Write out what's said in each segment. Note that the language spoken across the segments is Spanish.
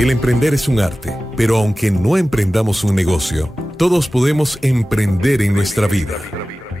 El emprender es un arte, pero aunque no emprendamos un negocio, todos podemos emprender en nuestra vida.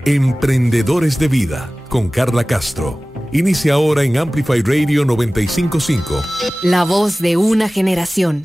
Emprendedores de Vida, con Carla Castro. Inicia ahora en Amplify Radio 955. La voz de una generación.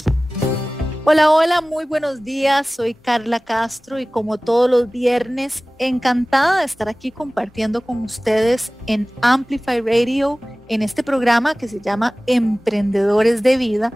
Hola, hola, muy buenos días. Soy Carla Castro y como todos los viernes, encantada de estar aquí compartiendo con ustedes en Amplify Radio, en este programa que se llama Emprendedores de Vida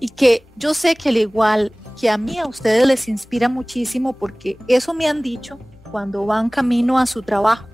y que yo sé que al igual que a mí, a ustedes les inspira muchísimo porque eso me han dicho cuando van camino a su trabajo.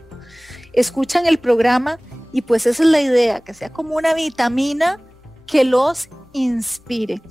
Escuchan el programa y pues esa es la idea, que sea como una vitamina que los inspire.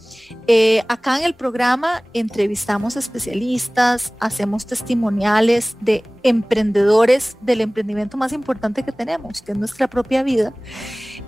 Eh, acá en el programa entrevistamos especialistas, hacemos testimoniales de emprendedores del emprendimiento más importante que tenemos, que es nuestra propia vida,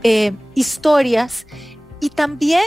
eh, historias y también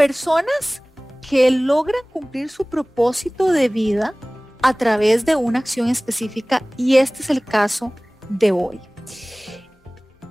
personas que logran cumplir su propósito de vida a través de una acción específica y este es el caso de hoy.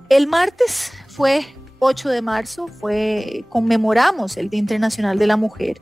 El martes fue 8 de marzo fue, conmemoramos el Día Internacional de la Mujer.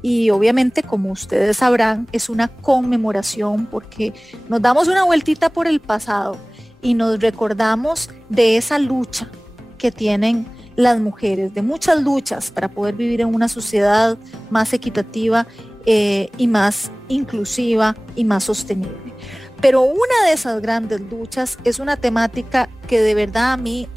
Y obviamente, como ustedes sabrán, es una conmemoración porque nos damos una vueltita por el pasado y nos recordamos de esa lucha que tienen las mujeres, de muchas luchas para poder vivir en una sociedad más equitativa eh, y más inclusiva y más sostenible. Pero una de esas grandes luchas es una temática que de verdad a mí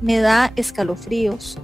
me da escalofríos.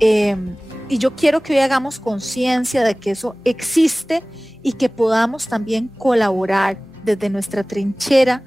Em, y yo quiero que hoy hagamos conciencia de que eso existe y que podamos también colaborar desde nuestra trinchera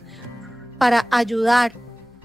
para ayudar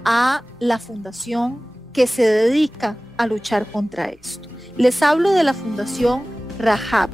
a la fundación que se dedica a luchar contra esto. Les hablo de la fundación Rahab.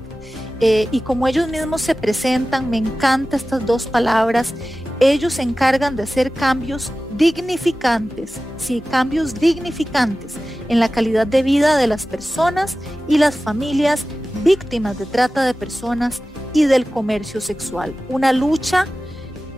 Eh, y como ellos mismos se presentan, me encantan estas dos palabras ellos se encargan de hacer cambios dignificantes, sí, cambios dignificantes en la calidad de vida de las personas y las familias víctimas de trata de personas y del comercio sexual. Una lucha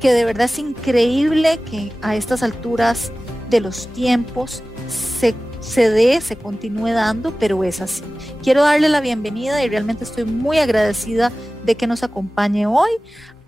que de verdad es increíble que a estas alturas de los tiempos se, se dé, se continúe dando, pero es así. Quiero darle la bienvenida y realmente estoy muy agradecida de que nos acompañe hoy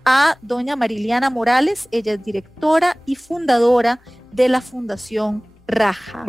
a doña Mariliana Morales. Ella es directora y fundadora de la Fundación Raja.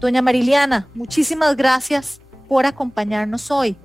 Doña Mariliana, muchísimas gracias por acompañarnos hoy.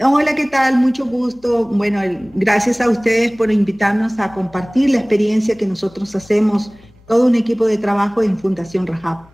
Hola, ¿qué tal? Mucho gusto. Bueno, gracias a ustedes por invitarnos a compartir la experiencia que nosotros hacemos, todo un equipo de trabajo en Fundación Rajab.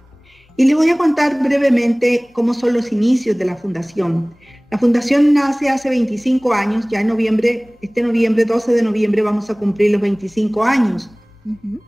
Y les voy a contar brevemente cómo son los inicios de la fundación. La fundación nace hace 25 años, ya en noviembre, este noviembre, 12 de noviembre, vamos a cumplir los 25 años.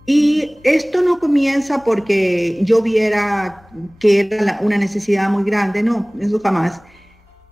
Y esto no comienza porque yo viera que era una necesidad muy grande, no, eso jamás.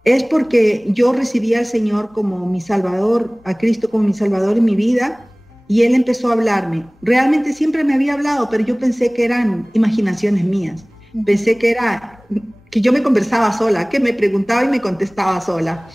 Es porque yo recibí al Señor como mi Salvador, a Cristo como mi Salvador en mi vida, y Él empezó a hablarme. Realmente siempre me había hablado, pero yo pensé que eran imaginaciones mías. Pensé que era que yo me conversaba sola, que me preguntaba y me contestaba sola.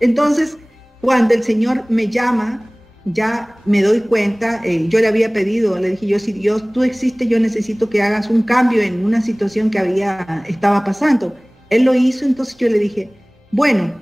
Entonces, cuando el Señor me llama, ya me doy cuenta, eh, yo le había pedido, le dije yo, si Dios, tú existes, yo necesito que hagas un cambio en una situación que había, estaba pasando. Él lo hizo, entonces yo le dije, bueno,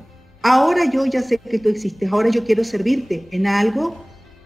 ahora yo ya sé que tú existes, ahora yo quiero servirte en algo,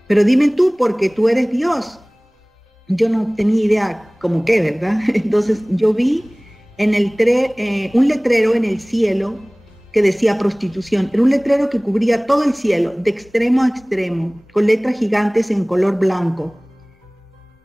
pero dime tú, porque tú eres Dios. Yo no tenía idea como qué, ¿verdad? Entonces yo vi en el eh, un letrero en el cielo que decía prostitución. Era un letrero que cubría todo el cielo, de extremo a extremo, con letras gigantes en color blanco.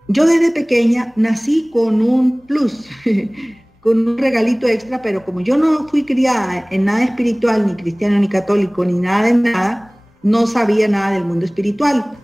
Yo desde pequeña nací con un plus, con un regalito extra, pero como yo no fui criada en nada espiritual, ni cristiano, ni católico, ni nada de nada, no sabía nada del mundo espiritual.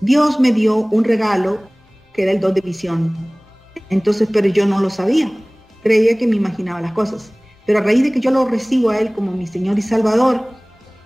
Dios me dio un regalo que era el don de visión. Entonces, pero yo no lo sabía creía que me imaginaba las cosas. Pero a raíz de que yo lo recibo a Él como mi Señor y Salvador,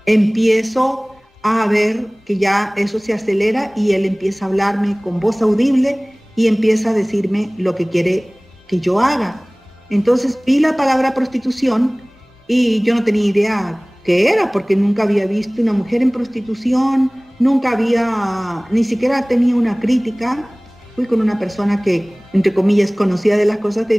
empiezo a ver que ya eso se acelera y Él empieza a hablarme con voz audible y empieza a decirme lo que quiere que yo haga. Entonces vi la palabra prostitución y yo no tenía idea qué era, porque nunca había visto una mujer en prostitución, nunca había, ni siquiera tenía una crítica fui con una persona que, entre comillas, conocía de las cosas de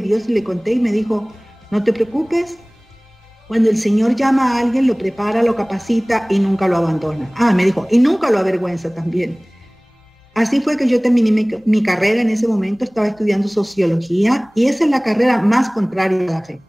Dios y le conté y me dijo, no te preocupes, Cuando el Señor llama a alguien, lo prepara, lo capacita y nunca lo abandona. Ah, me dijo, y nunca lo avergüenza también. Así fue que yo terminé mi, carrera en ese momento, estaba estudiando sociología y esa es la carrera más contraria a la fe.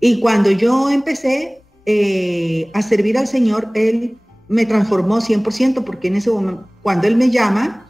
Y cuando yo empecé eh, a servir al Señor, Él me transformó 100% porque en ese momento, cuando Él me llama,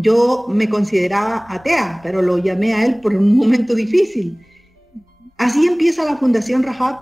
yo me consideraba atea, pero lo llamé a Él por un momento difícil. Así empieza la Fundación Rahab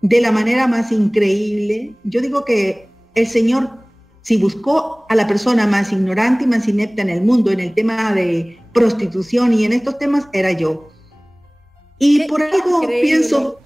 de la manera más increíble. Yo digo que el Señor, si buscó a la persona más ignorante y más inepta en el mundo en el tema de prostitución y en estos temas, era yo. Y por algo pienso,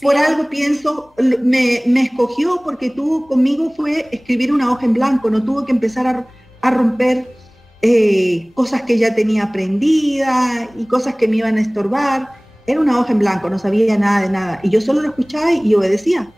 por algo pienso, me, escogió porque tuvo conmigo fue escribir una hoja en blanco, no tuvo que empezar a, romper eh, cosas que ya tenía aprendida y cosas que me iban a estorbar era una hoja en blanco, no sabía nada de nada. Y yo solo lo escuchaba y obedecía.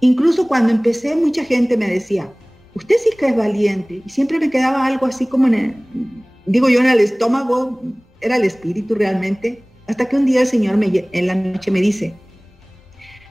Incluso cuando empecé, mucha gente me decía, usted sí que es valiente. Y siempre me quedaba algo así como en el, digo yo, en el estómago, era el espíritu realmente. Hasta que un día el Señor me, en la noche me dice,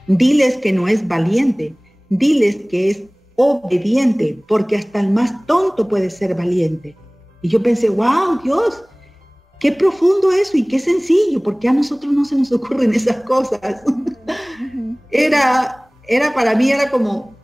diles que no es valiente, diles que es obediente, porque hasta el más tonto puede ser valiente. Y yo pensé, wow, Dios, Qué profundo eso y qué sencillo, porque a nosotros no se nos ocurren esas cosas. Era, era para mí, era como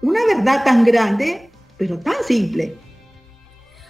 una verdad tan grande, pero tan simple.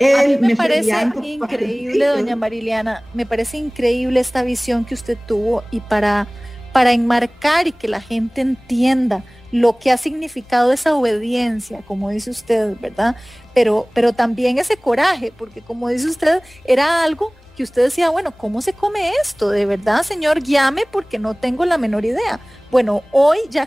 a mí me, parece increíble, doña Mariliana, me parece increíble esta visión que usted tuvo y para, para enmarcar y que la gente entienda lo que ha significado esa obediencia, como dice usted, ¿verdad? Pero, pero también ese coraje, porque como dice usted, era algo que usted decía, bueno, ¿cómo se come esto? De verdad, señor, guíame porque no tengo la menor idea. Bueno, hoy, ya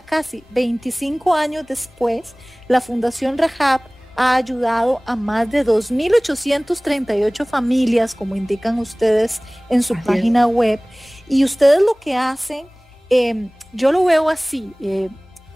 casi 25 años después, la Fundación Rahab ha ayudado a más de 2.838 familias, como indican ustedes en su página web. Y ustedes lo que hacen, em, yo lo veo así. Eh,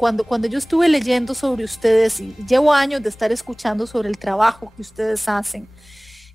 cuando, cuando yo estuve leyendo sobre ustedes y llevo años de estar escuchando sobre el trabajo que ustedes hacen,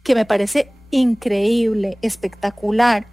que me parece increíble, espectacular.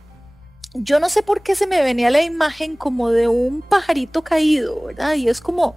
Yo no sé por qué se me venía la imagen como de un pajarito caído, ¿verdad? Y es como,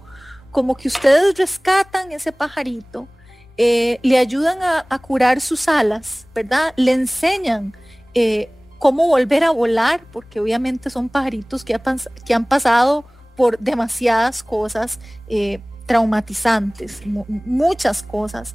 como que ustedes rescatan ese pajarito, eh, le ayudan a, curar sus alas, ¿verdad? Le enseñan eh, cómo volver a volar, porque obviamente son pajaritos que, que han pasado por demasiadas cosas eh, traumatizantes, muchas cosas,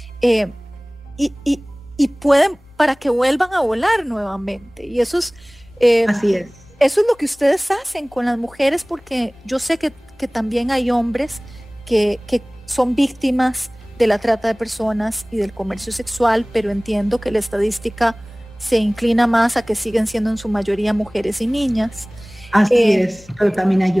y, y, pueden para que vuelvan a volar nuevamente. Y eso es... Eh, Así es. Eso es lo que ustedes hacen con las mujeres porque yo sé que, también hay hombres que, son víctimas de la trata de personas y del comercio sexual, pero entiendo que la estadística se inclina más a que siguen siendo en su mayoría mujeres y niñas. Así eh, es, pero también hay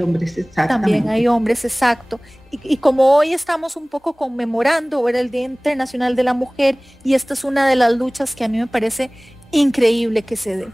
hombres, exactamente. También hay hombres, exacto. Y, como hoy estamos un poco conmemorando el Día Internacional de la Mujer, y esta es una de las luchas que a mí me parece increíble que se dé.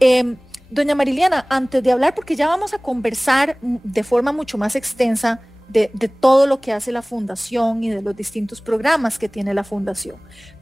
Em, doña Mariliana, antes de hablar, porque ya vamos a conversar de forma mucho más extensa de, de, todo lo que hace la fundación y de los distintos programas que tiene la fundación.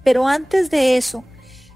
Pero antes de eso,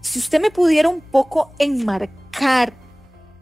si usted me pudiera un poco enmarcar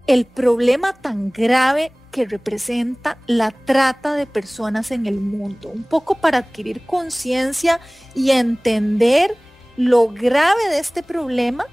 el problema tan grave que representa la trata de personas en el mundo, un poco para adquirir conciencia y entender lo grave de este problema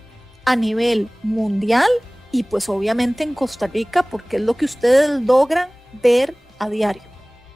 a nivel mundial y pues obviamente en Costa Rica, porque es lo que ustedes logran ver a diario.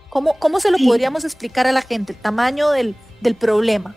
¿Cómo, cómo se lo podríamos explicar a la gente, el tamaño del, del problema?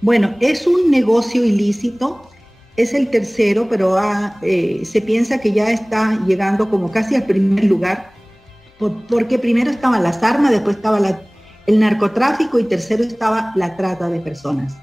Bueno, es un negocio ilícito es el tercero, pero ah, eh, se piensa que ya está llegando como casi al primer lugar, porque primero estaban las armas, después estaba el narcotráfico y tercero estaba la trata de personas.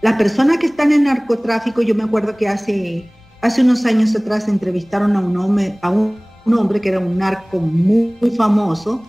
Las personas que están en narcotráfico, yo me acuerdo que hace, hace unos años atrás entrevistaron a un hombre, a un, hombre que era un narco muy, muy famoso,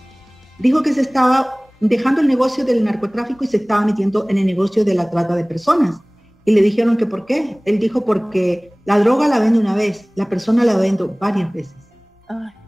dijo que se estaba dejando el negocio del narcotráfico y se estaba metiendo en el negocio de la trata de personas y le dijeron que por qué. Él dijo porque la droga la vende una vez, la persona la vende varias veces.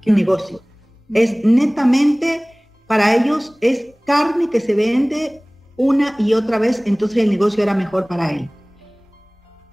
qué negocio. Es netamente, para ellos es carne que se vende una y otra vez, entonces el negocio era mejor para él.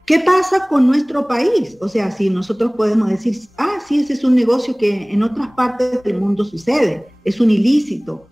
¿Qué pasa con nuestro país? O sea, si nosotros podemos decir, ah, sí, ese es un negocio que en otras partes del mundo sucede, es un ilícito,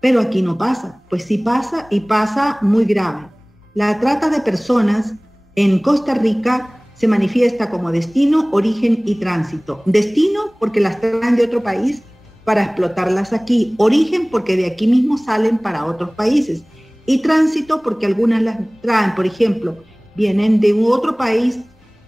pero aquí no pasa. Pues sí pasa y pasa muy grave. La trata de personas en Costa Rica se manifiesta como destino, origen y tránsito. Destino porque las traen de otro país para explotarlas aquí. Origen porque de aquí mismo salen para otros países. Y tránsito porque algunas las traen, por ejemplo, vienen de otro país,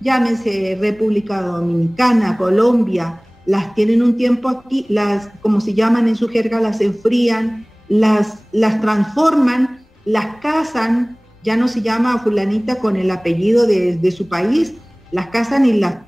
llámense República Dominicana, Colombia, las tienen un tiempo aquí, las, como se llaman en su jerga, las enfrían, las, las transforman, las casan, ya no se llama fulanita con el apellido de, de su país, las casan y las...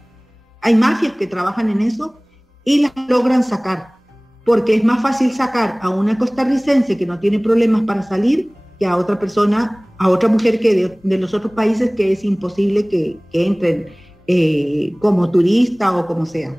Hay mafias que trabajan en eso y las logran sacar, porque es más fácil sacar a una costarricense que no tiene problemas para salir que a otra persona, a otra mujer que de, los otros países que es imposible que, entren eh, como turista o como sea.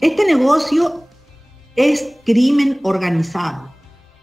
Este negocio es crimen organizado.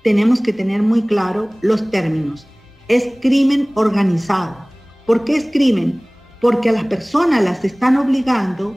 Tenemos que tener muy claro los términos. Es crimen organizado. ¿Por qué es crimen? Porque a las personas las están obligando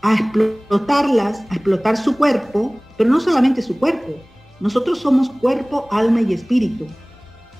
a explotarlas, a explotar su cuerpo, pero no solamente su cuerpo, nosotros somos cuerpo, alma y espíritu.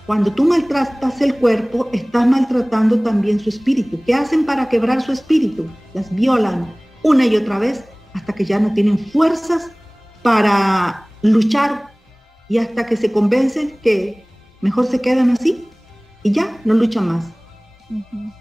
Cuando tú maltratas el cuerpo, estás maltratando también su espíritu. ¿Qué hacen para quebrar su espíritu? Las violan una y otra vez hasta que ya no tienen fuerzas para luchar y hasta que se convencen que mejor se quedan así y ya no luchan más.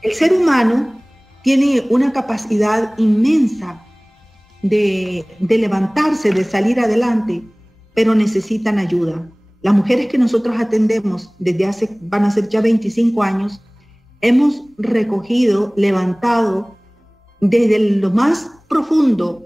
El ser humano tiene una capacidad inmensa de, de levantarse, de salir adelante, pero necesitan ayuda. Las mujeres que nosotros atendemos desde hace, van a ser ya 25 años, hemos recogido, levantado desde lo más profundo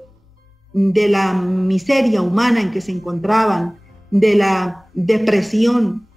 de la miseria humana en que se encontraban, de la depresión,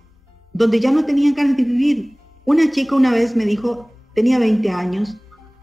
donde ya no tenían ganas de vivir. Una chica una vez me dijo, tenía 20 años,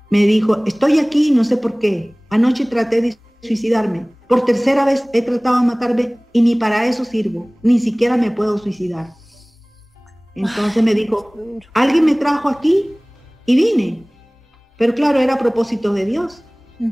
me dijo, estoy aquí, no sé por qué. Anoche traté de suicidarme. Por tercera vez he tratado de matarme y ni para eso sirvo, ni siquiera me puedo suicidar. Entonces me dijo, alguien me trajo aquí y vine. Pero claro, era a propósito de Dios.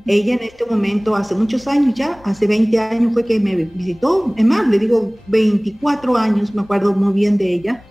Ella en este momento, hace muchos años ya, hace 20 años fue que me visitó. Es más, le digo 24 años, me acuerdo muy bien de ella.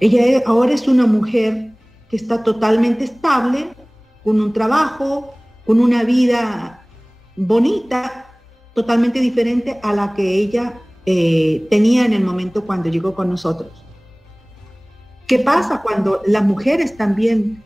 Ella ahora es una mujer que está totalmente estable, con un trabajo, con una vida bonita, totalmente diferente a la que ella eh, tenía en el momento cuando llegó con nosotros. ¿Qué pasa cuando las mujeres también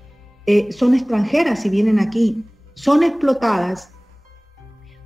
eh, son extranjeras y vienen aquí? Son explotadas,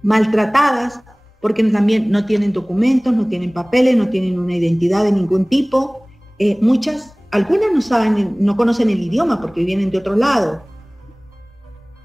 maltratadas, porque también no tienen documentos, no tienen papeles, no tienen una identidad de ningún tipo. Eh, muchas, algunas no saben, no conocen el idioma porque vienen de otro lado.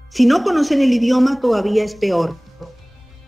Si no conocen el idioma, todavía es peor.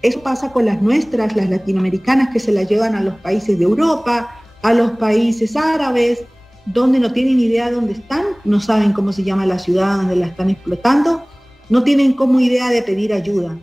Eso pasa con las nuestras, las latinoamericanas, que se las llevan a los países de Europa, a los países árabes, donde no tienen idea de dónde están, no saben cómo se llama la ciudad donde la están explotando, no tienen como idea de pedir ayuda.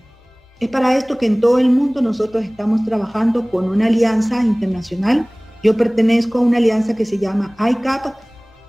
Es para esto que en todo el mundo nosotros estamos trabajando con una alianza internacional. Yo pertenezco a una alianza que se llama ICAP,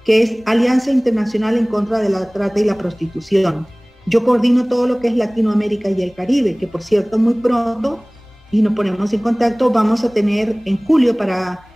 que es Alianza Internacional en contra de la Trata y la Prostitución. Yo coordino todo lo que es Latinoamérica y el Caribe, que por cierto muy pronto, y nos ponemos en contacto, vamos a tener en julio para,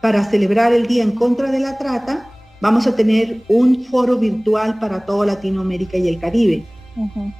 para celebrar el Día en contra de la Trata, vamos a tener un foro virtual para toda Latinoamérica y el Caribe.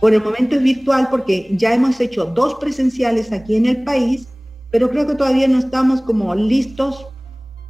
Por el momento es virtual porque ya hemos hecho dos presenciales aquí en el país, pero creo que todavía no estamos como listos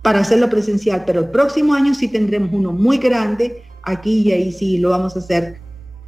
para hacerlo presencial, pero el próximo año sí tendremos uno muy grande aquí y ahí sí lo vamos a hacer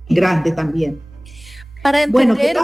grande también. Para entender,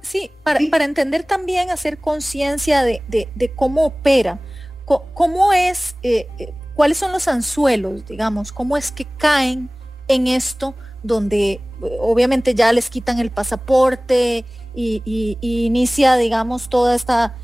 sí, para, entender también, hacer conciencia de, cómo opera, cómo es, eh, eh, cuáles son los anzuelos, digamos, cómo es que caen en esto donde eh, obviamente ya les quitan el pasaporte y, inicia, digamos, toda esta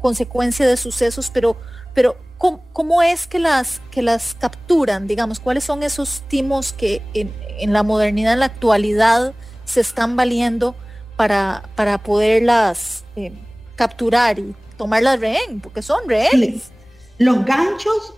consecuencia de sucesos, pero, pero ¿cómo, es que las, que las capturan, digamos, cuáles son esos timos que en, la modernidad, en la actualidad, se están valiendo para, para poderlas eh, capturar y tomarlas rehén, porque son rehenes. Los ganchos,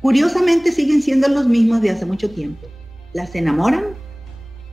curiosamente, siguen siendo los mismos de hace mucho tiempo. las enamoran,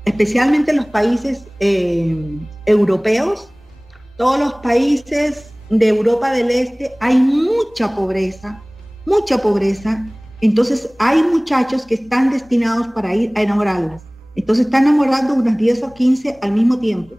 especialmente en los países eh, europeos, todos los países de Europa del Este hay mucha pobreza, mucha pobreza. Entonces hay muchachos que están destinados para ir a enamorarlas. Entonces están enamorando unas 10 o 15 al mismo tiempo.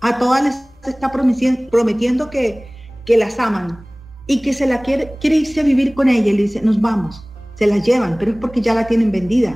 A todas les está prometiendo, que, que las aman y que se la quiere, quiere irse a vivir con ella y le dice, nos vamos. Se la llevan, pero es porque ya la tienen vendida.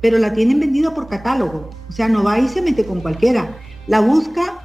Pero la tienen vendida por catálogo. O sea, no va y se mete con cualquiera. La busca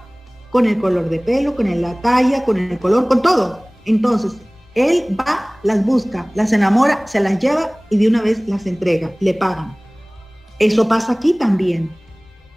con el color de pelo, con la talla, con el color, con todo. Entonces, él va, las busca, las enamora, se las lleva y de una vez las entrega, le pagan. Eso pasa aquí también.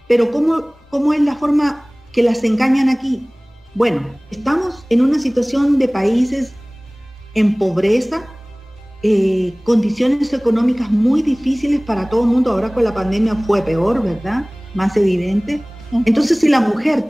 Pero ¿cómo, cómo es la forma que las engañan aquí? Bueno, estamos en una situación de países en pobreza, eh, condiciones económicas muy difíciles para todo el mundo. Ahora con la pandemia fue peor, ¿verdad? Más evidente. Entonces, si la mujer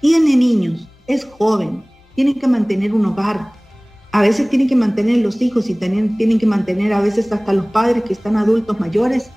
tiene niños, es joven, tiene que mantener un hogar, a veces tiene que mantener los hijos y tienen, tienen que mantener a veces hasta los padres que están adultos mayores,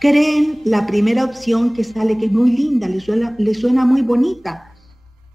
creen la primera opción que sale, que es muy linda, le suena, le suena muy bonita.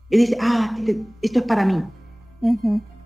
Y dice, ah, este, esto es para mí.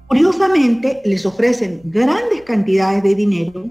Curiosamente, les ofrecen grandes cantidades de dinero,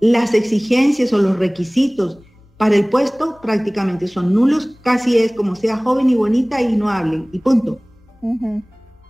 las exigencias o los requisitos para el puesto prácticamente son nulos, casi es como sea joven y bonita y no hable, y punto.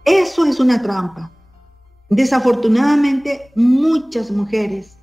Eso es una trampa. Desafortunadamente, muchas mujeres,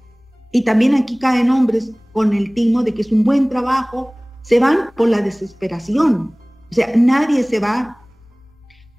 y también aquí caen hombres con el timo de que es un buen trabajo, se van por la desesperación. O sea, nadie se va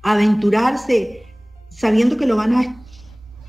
a aventurarse sabiendo que lo van a,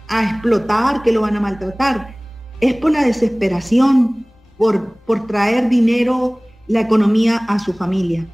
a explotar, que lo van a maltratar. Es por la desesperación, por, por traer dinero, la economía a su familia.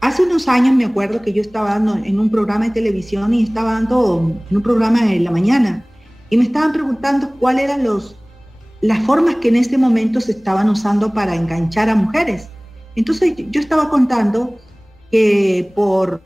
Hace unos años me acuerdo que yo estaba dando en un programa de televisión y estaba dando en un programa de la mañana y me estaban preguntando cuáles eran los, las formas que en este momento se estaban usando para enganchar a mujeres. Entonces yo estaba contando que por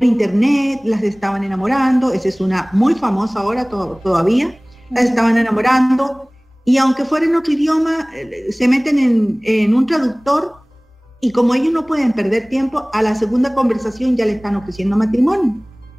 internet, las estaban enamorando, esa es una muy famosa ahora todavía, las estaban enamorando y aunque fuera en otro idioma, eh, se meten en, un traductor y como ellos no pueden perder tiempo, a la segunda conversación ya le están ofreciendo matrimonio.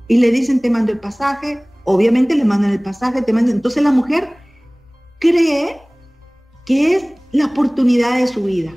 Y le dicen te mando el pasaje, obviamente le mandan el pasaje, te mandan, entonces la mujer cree que es la oportunidad de su vida.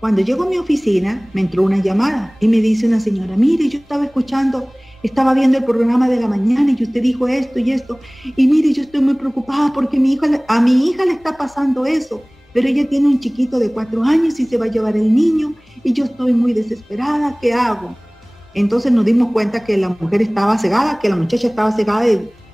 Cuando llego a mi oficina, me entró una llamada y me dice una señora, mire, yo estaba escuchando, estaba viendo el programa de la mañana y usted dijo esto y esto, y mire, yo estoy muy preocupada porque mi hija, a mi hija le está pasando eso, pero ella tiene un chiquito de cuatro años y se va a llevar el niño. Y yo estoy muy desesperada, ¿qué hago? Entonces nos dimos cuenta que la mujer estaba cegada, que la muchacha estaba cegada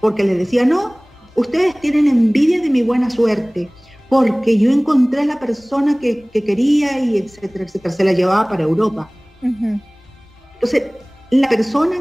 porque le decía, no, ustedes tienen envidia de mi buena suerte porque yo encontré la persona que, quería y etcétera, etcétera, se la llevaba para Europa. Entonces, la persona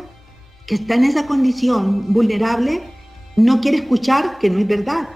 que está en esa condición vulnerable no quiere escuchar que no es verdad.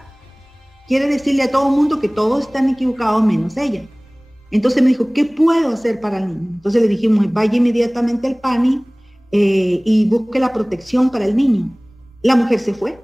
Quiere decirle a todo el mundo que todos están equivocados menos ella. Entonces me dijo, ¿qué puedo hacer para el niño? Entonces le dijimos, vaya inmediatamente al PANI eh, y busque la protección para el niño. La mujer se fue,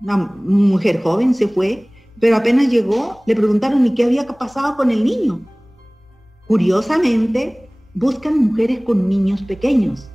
una mujer joven se fue, pero apenas llegó, le preguntaron, ¿y qué había pasado con el niño? Curiosamente, buscan mujeres con niños pequeños.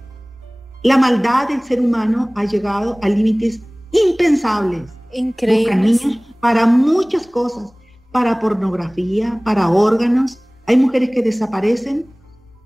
La maldad del ser humano ha llegado a límites impensables. Increíble. Buscan niños para muchas cosas, para pornografía, para órganos. Hay mujeres que desaparecen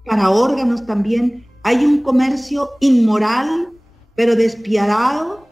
para órganos también. Hay un comercio inmoral, pero despiadado.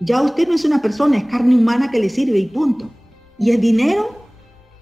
Ya usted no es una persona, es carne humana que le sirve y punto. Y el dinero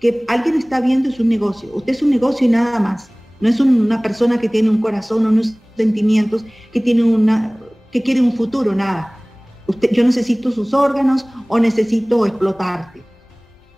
que alguien está viendo es un negocio. Usted es un negocio y nada más. No es una persona que tiene un corazón unos sentimientos, que tiene una, que quiere un futuro, nada. Usted, yo necesito sus órganos o necesito explotarte.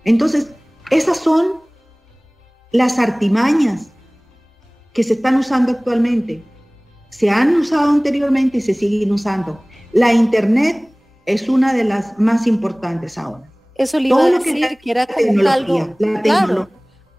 Entonces, esas son las artimañas que se están usando actualmente. Se han usado anteriormente y se siguen usando. La Internet es una de las más importantes ahora. Eso le iba a decir que, era como caldo. Claro,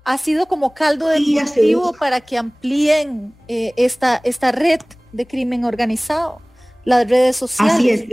ha sido como caldo de cultivo para que amplíen eh, esta, esta red de crimen organizado, las redes sociales. Así es,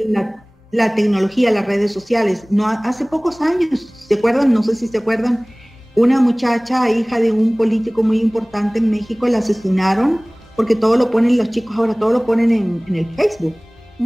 la, tecnología, las redes sociales. No, hace pocos años, ¿se acuerdan? No sé si se acuerdan, una muchacha, hija de un político muy importante en México, la asesinaron porque todo lo ponen los chicos ahora, todo lo ponen en, el Facebook.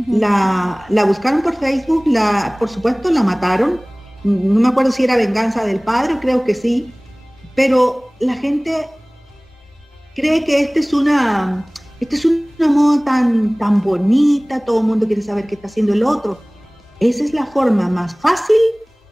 la, la, buscaron por Facebook, la, por supuesto la mataron. No me acuerdo si era venganza del padre, creo que sí. Pero la gente cree que este es una, este es una moda tan, tan bonita, todo el mundo quiere saber qué está haciendo el otro. Esa es la forma más fácil.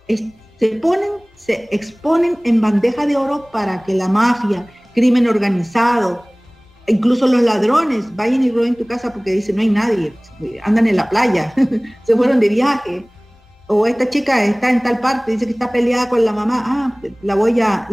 se ponen, se exponen en bandeja de oro para que la mafia, crimen organizado, incluso los ladrones vayan y roben tu casa porque dicen no hay nadie, andan en la playa, se fueron de viaje. O esta chica está en tal parte, dice que está peleada con la mamá, ah, la voy a,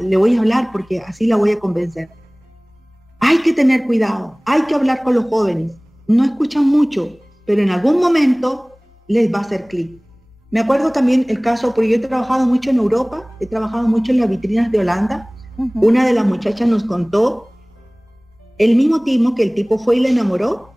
le voy a hablar porque así la voy a convencer. Hay que tener cuidado, hay que hablar con los jóvenes. No escuchan mucho, pero en algún momento les va a hacer clic. Me acuerdo también el caso, porque yo he trabajado mucho en Europa, he trabajado mucho en las vitrinas de Holanda. Una de las muchachas nos contó el mismo timo que el tipo fue y la enamoró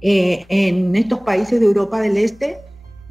eh, en estos países de Europa del Este,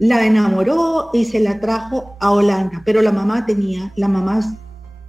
la enamoró y se la trajo a Holanda, pero la mamá tenía, la mamá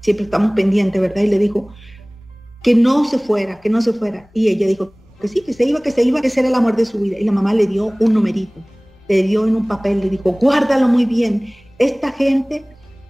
siempre estamos pendientes, ¿verdad? Y le dijo que no se fuera, que no se fuera. Y ella dijo que sí, que se iba, que se iba, que ese era el amor de su vida. Y la mamá le dio un numerito le dio en un papel, le dijo, guárdalo muy bien. Esta gente,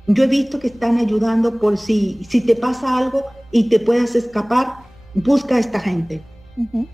yo he visto que están ayudando por si, si te pasa algo y te puedas escapar, busca a esta gente.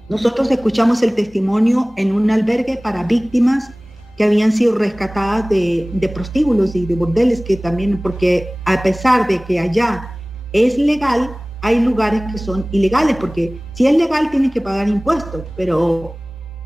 Nosotros escuchamos el testimonio en un albergue para víctimas que habían sido rescatadas de, de prostíbulos y de bordeles, que también, porque a pesar de que allá es legal, hay lugares que son ilegales, porque si es legal tienes que pagar impuestos, pero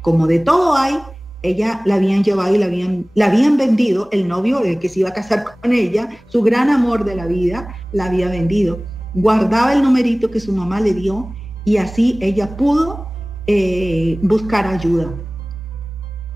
como de todo hay, ella la habían llevado y la habían, la habían vendido, el novio el que se iba a casar con ella, su gran amor de la vida, la había vendido. Guardaba el numerito que su mamá le dio y así ella pudo eh, buscar ayuda.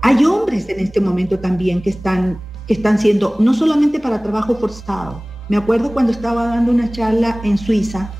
Hay hombres en este momento también que están, que están siendo, no solamente para trabajo forzado. Me acuerdo cuando estaba dando una charla en Suiza,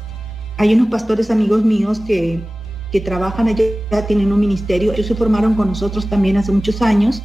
hay unos pastores amigos míos que que trabajan allá, tienen un ministerio, ellos se formaron con nosotros también hace muchos años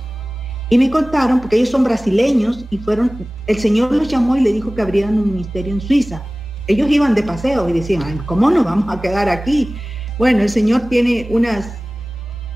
y me contaron, porque ellos son brasileños y fueron, el Señor los llamó y le dijo que abrieran un ministerio en Suiza. Ellos iban de paseo y decían, ¿cómo nos vamos a quedar aquí? Bueno, el Señor tiene unas,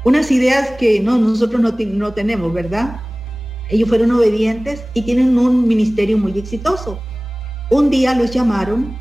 unas ideas que no, nosotros no, no tenemos, ¿verdad? Ellos fueron obedientes y tienen un ministerio muy exitoso. Un día los llamaron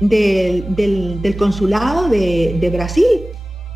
del, del, consulado de, de Brasil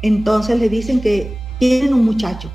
entonces le dicen que tienen un muchacho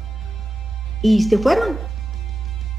y se fueron.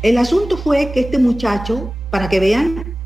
El asunto fue que este muchacho, para que vean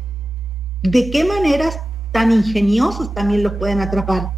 de qué maneras tan ingeniosos también los pueden atrapar.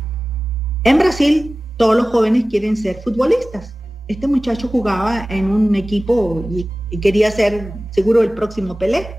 En Brasil, todos los jóvenes quieren ser futbolistas. Este muchacho jugaba en un equipo y, quería ser seguro el próximo Pelé.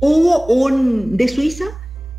Hubo un de Suiza,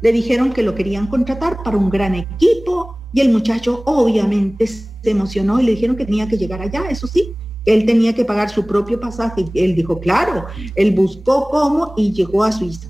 le dijeron que lo querían contratar para un gran equipo, y el muchacho obviamente se emocionó y le dijeron que tenía que llegar allá, eso sí, él tenía que pagar su propio pasaje. Él dijo, claro, él buscó cómo y llegó a Suiza.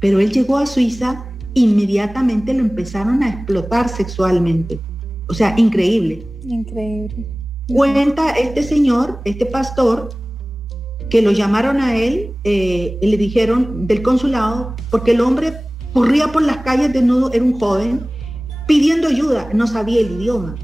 Pero él llegó a Suiza, inmediatamente lo empezaron a explotar sexualmente. O sea, increíble. Increíble. Cuenta este señor, este pastor, que lo llamaron a él eh, y le dijeron del consulado, porque el hombre corría por las calles desnudo, era un joven, pidiendo ayuda, no sabía el idioma.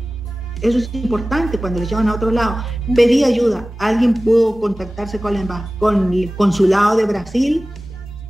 Eso es importante cuando le llevan a otro lado. Pedía ayuda. Alguien pudo contactarse con, con el consulado de Brasil.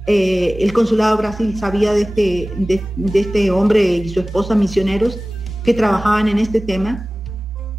Eh, el consulado de Brasil sabía de este, de, este hombre y su esposa misioneros que trabajaban en este tema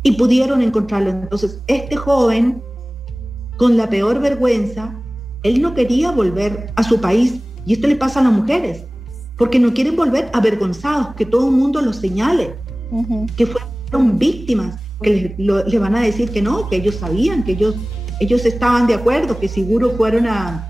y pudieron encontrarlo. Entonces, este joven, con la peor vergüenza, él no quería volver a su país. Y esto le pasa a las mujeres porque no quieren volver avergonzados, que todo el mundo los señale, que fueron víctimas, que les, van a decir que no, que ellos sabían, que ellos, ellos estaban de acuerdo, que seguro fueron a...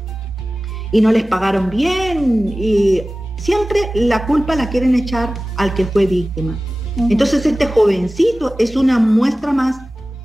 y no les pagaron bien, y siempre la culpa la quieren echar al que fue víctima. Entonces este jovencito es una muestra más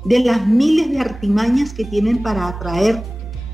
de las miles de artimañas que tienen para atraer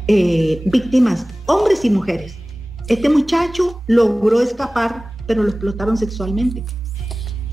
eh, víctimas, hombres y mujeres. Este muchacho logró escapar, pero lo explotaron sexualmente.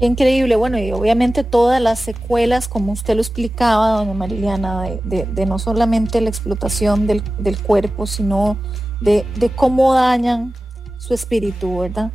increíble, bueno, y obviamente todas las secuelas, como usted lo explicaba, doña Mariliana, de, no solamente la explotación del, cuerpo, sino de, cómo dañan su espíritu, ¿verdad?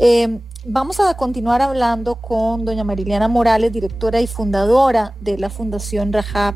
Eh, vamos a continuar hablando con doña Mariliana Morales, directora y fundadora de la Fundación Rajab.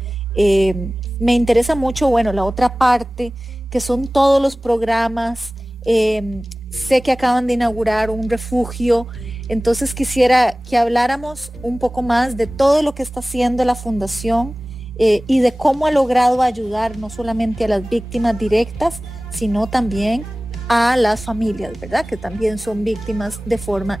Eh, me interesa mucho, bueno, la otra parte, que son todos los programas. Eh, sé que acaban de inaugurar un refugio, entonces quisiera que habláramos un poco más de todo lo que está haciendo la Fundación y de cómo ha logrado ayudar no solamente a las víctimas directas, sino también a las familias, ¿verdad? Que también son víctimas de forma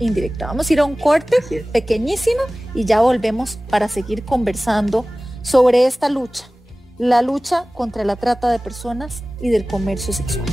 indirecta. Vamos a ir a un corte pequeñísimo y ya volvemos para seguir conversando sobre esta lucha, la lucha contra la trata de personas y del comercio sexual.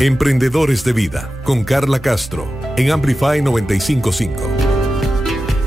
Emprendedores de Vida con Carla Castro en Amplify 955.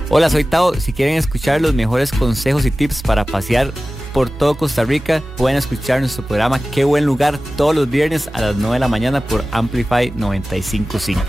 Hola, soy Tao. Si quieren escuchar los mejores consejos y tips para pasear por todo Costa Rica. Pueden escuchar nuestro programa Qué buen lugar todos los viernes a las 9 de la mañana por Amplify 955.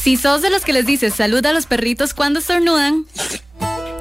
Si sos de los que les dices salud a los perritos cuando estornudan,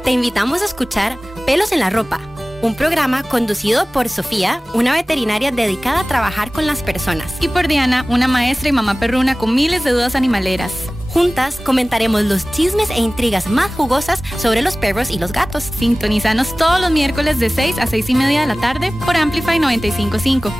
te invitamos a escuchar Pelos en la Ropa, un programa conducido por Sofía, una veterinaria dedicada a trabajar con las personas. Y por Diana, una maestra y mamá perruna con miles de dudas animaleras. Juntas comentaremos los chismes e intrigas más jugosas sobre los perros y los gatos. Sintonizanos todos los miércoles de 6 a 6 y media de la tarde por Amplify 955.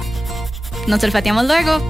Nos olfateamos luego.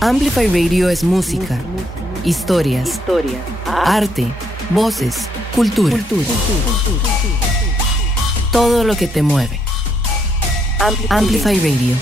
Amplify Radio es música, historias, arte, voces, cultura. Todo lo que te mueve. Amplify Radio.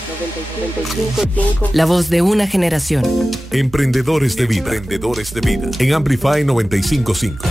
La voz de una generación. Emprendedores de vida. Emprendedores de vida. En Amplify 955.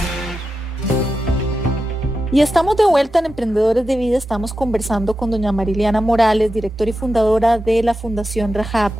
Y estamos de vuelta en Emprendedores de Vida. Estamos conversando con doña Mariliana Morales, directora y fundadora de la Fundación Rahab.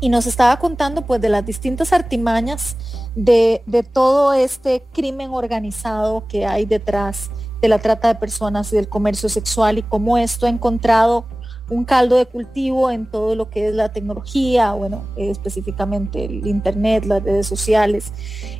Y nos estaba contando pues de las distintas artimañas de, de todo este crimen organizado que hay detrás de la trata de personas y del comercio sexual y cómo esto ha encontrado un caldo de cultivo en todo lo que es la tecnología, bueno, eh, específicamente el Internet, las redes sociales,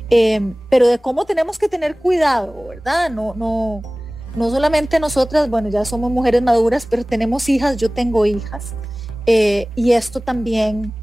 eh, pero de cómo tenemos que tener cuidado, ¿verdad? No, no, no solamente nosotras, bueno, ya somos mujeres maduras, pero tenemos hijas, yo tengo hijas, eh, y esto también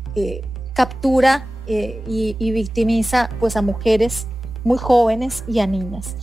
captura y, y victimiza pues a mujeres muy jóvenes y a niñas.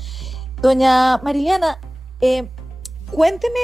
Doña Mariliana, eh, cuénteme,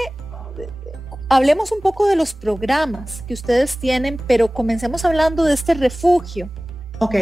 hablemos un poco de los programas que ustedes tienen, pero comencemos hablando de este refugio. Ok,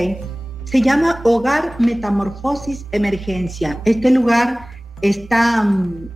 se llama Hogar Metamorfosis Emergencia. Este lugar está um,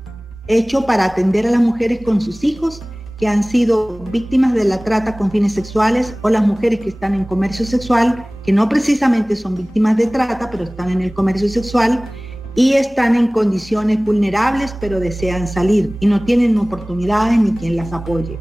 hecho para atender a las mujeres con sus hijos que han sido víctimas de la trata con fines sexuales o las mujeres que están en comercio sexual, que no precisamente son víctimas de trata, pero están en el comercio sexual y están en condiciones vulnerables, pero desean salir y no tienen oportunidades ni quien las apoye.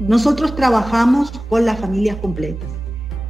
Nosotros trabajamos con las familias completas.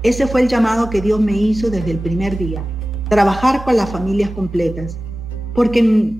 Ese fue el llamado que Dios me hizo desde el primer día, trabajar con las familias completas. Porque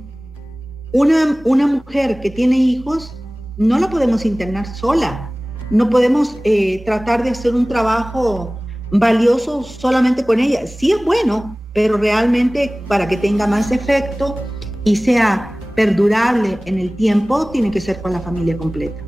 una, una mujer que tiene hijos no la podemos internar sola, no podemos eh, tratar de hacer un trabajo valioso solamente con ella. Sí es bueno, pero realmente para que tenga más efecto y sea perdurable en el tiempo, tiene que ser con la familia completa.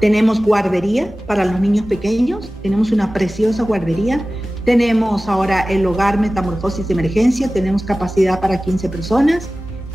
Tenemos guardería para los niños pequeños, tenemos una preciosa guardería, tenemos ahora el hogar Metamorfosis de Emergencia, tenemos capacidad para 15 personas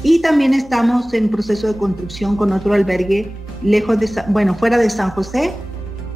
y también estamos en proceso de construcción con otro albergue lejos de, bueno, fuera de San José,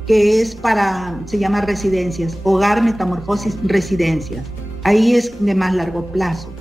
que es para, se llama residencias, hogar Metamorfosis Residencias. Ahí es de más largo plazo.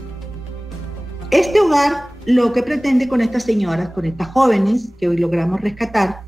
Este hogar lo que pretende con estas señoras, con estas jóvenes que hoy logramos rescatar,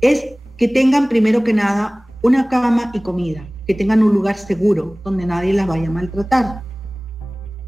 es que tengan primero que nada una cama y comida, que tengan un lugar seguro donde nadie las vaya a maltratar.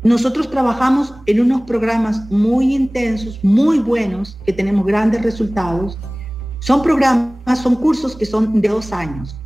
Nosotros trabajamos en unos programas muy intensos, muy buenos, que tenemos grandes resultados. Son programas, son cursos que son de dos años.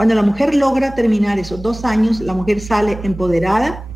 Cuando la mujer logra terminar esos dos años, la mujer sale empoderada,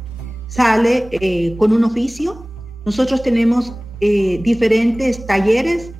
sale eh, con un oficio. Nosotros tenemos eh, diferentes talleres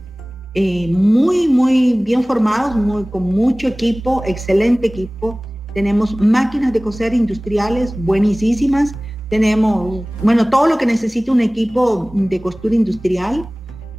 eh, muy, muy bien formados, con mucho equipo, excelente equipo. Tenemos máquinas de coser industriales buenísimas. Tenemos, bueno, todo lo que necesita un equipo de costura industrial,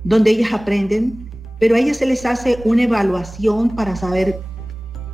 donde ellas aprenden pero a ellas se les hace una evaluación para saber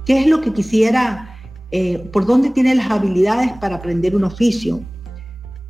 qué es lo que quisiera, eh, por dónde tiene las habilidades para aprender un oficio.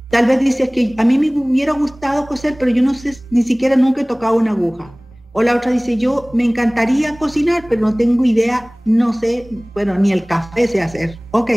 Tal vez dices que a mí me hubiera gustado coser, pero yo no sé, ni siquiera nunca he tocado una aguja. O la otra dice, yo me encantaría cocinar, pero no tengo idea, no sé, bueno, ni el café sé hacer. Ok,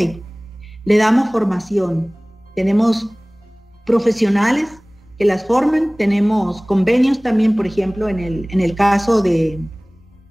le damos formación. Tenemos profesionales que las forman, tenemos convenios también, por ejemplo, en el, en el caso de,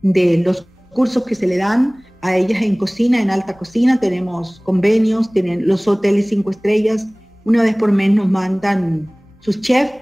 de los cursos que se le dan a ellas en cocina, en alta cocina, tenemos convenios, tienen los hoteles cinco estrellas, una vez por mes nos mandan sus chefs,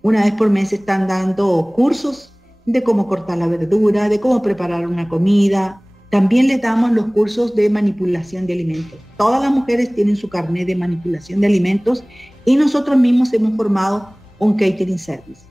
una vez por mes están dando cursos de cómo cortar la verdura, de cómo preparar una comida. También les damos los cursos de manipulación de alimentos. Todas las mujeres tienen su carnet de manipulación de alimentos y nosotros mismos hemos formado un catering service.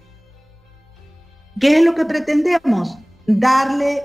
¿Qué es lo que pretendemos? Darle,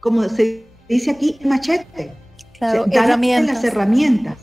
como se dice aquí, machete. Claro, herramientas. las herramientas.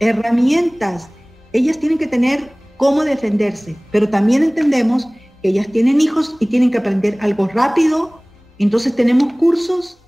Herramientas. Ellas tienen que tener cómo defenderse, pero también entendemos ellas tienen hijos y tienen que aprender algo rápido. Entonces tenemos cursos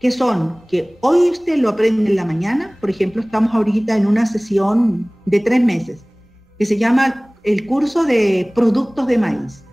que son que hoy usted lo aprende en la mañana. Por ejemplo, estamos ahorita en una sesión de tres meses que se llama el curso de productos de maíz.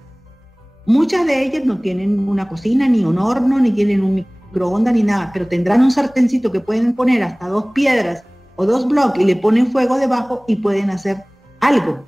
Muchas de ellas no tienen una cocina, ni un horno, ni tienen un microondas, ni nada, pero tendrán un sartencito que pueden poner hasta dos piedras o dos bloques y le ponen fuego debajo y pueden hacer algo.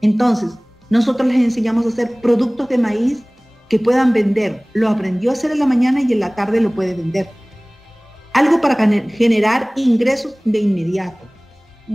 Entonces, nosotros les enseñamos a hacer productos de maíz que puedan vender. Lo aprendió a hacer en la mañana y en la tarde lo puede vender. Algo para generar ingresos de inmediato,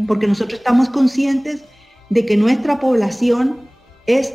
porque nosotros estamos conscientes de que nuestra población es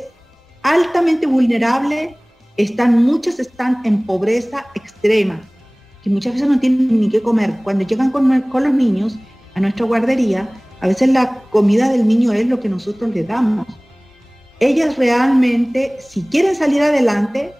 altamente vulnerable, están, muchas están en pobreza extrema, que muchas veces no tienen ni qué comer. Cuando llegan con, con los niños a nuestra guardería, a veces la comida del niño es lo que nosotros le damos ellas realmente, si quieren salir adelante,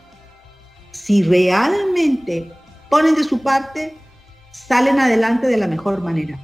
si realmente ponen de su parte, salen adelante de la mejor manera.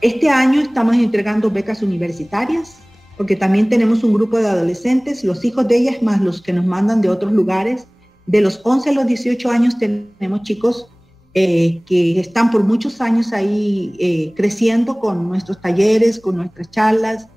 Este año estamos entregando becas universitarias, porque también tenemos un grupo de adolescentes, los hijos de ellas más los que nos mandan de otros lugares. De los 11 a los 18 años tenemos chicos eh, que están por muchos años ahí eh, creciendo con nuestros talleres, con nuestras charlas,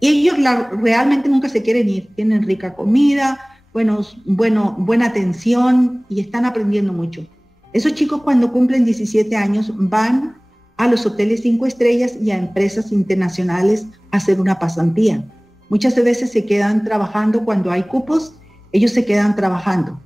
y ellos realmente nunca se quieren ir, tienen rica comida, buenos, bueno, buena atención y están aprendiendo mucho. Esos chicos cuando cumplen 17 años van a los hoteles cinco estrellas y a empresas internacionales a hacer una pasantía. Muchas veces se quedan trabajando cuando hay cupos, ellos se quedan trabajando.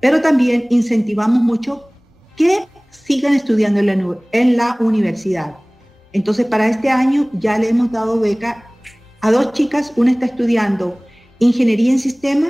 Pero también incentivamos mucho que sigan estudiando en la, universidad. Entonces, para este año ya le hemos dado beca a dos chicas, una está estudiando ingeniería en sistema,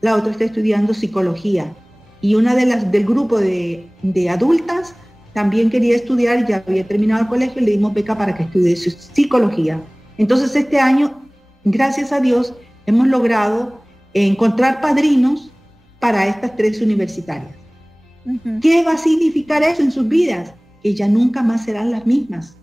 la otra está estudiando psicología. Y una de las del grupo de, adultas también quería estudiar, ya había terminado el colegio le dimos beca para que estudie psicología. Entonces este año, gracias a Dios, hemos logrado encontrar padrinos para estas tres universitarias. ¿Qué va a significar eso en sus vidas? Que ya nunca más serán las mismas.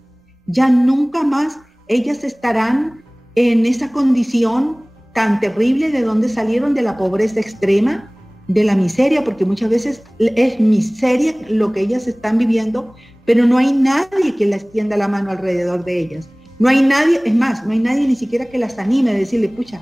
Ya nunca más ellas estarán en esa condición tan terrible de donde salieron de la pobreza extrema, de la miseria, porque muchas veces es miseria lo que ellas están viviendo, pero no hay nadie que las tienda la mano alrededor de ellas. No hay nadie, es más, no hay nadie ni siquiera que las anime a decirle, pucha,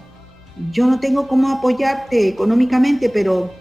yo no tengo cómo apoyarte económicamente, pero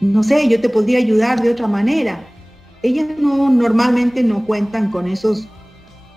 no sé, yo te podría ayudar de otra manera. Ellas no normalmente no cuentan con esos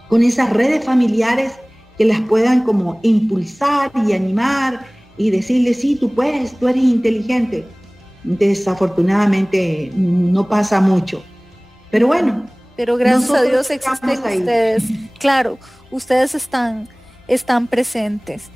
con esas redes familiares que las puedan como impulsar y animar y decirle, sí, tú puedes, tú eres inteligente. Desafortunadamente no pasa mucho. Pero bueno. Pero gracias a Dios existen ustedes. Claro, ustedes están, están presentes.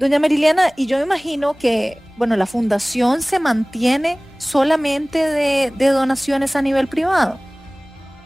Doña Mariliana, y yo me imagino que, bueno, la fundación se mantiene solamente de, de donaciones a nivel privado.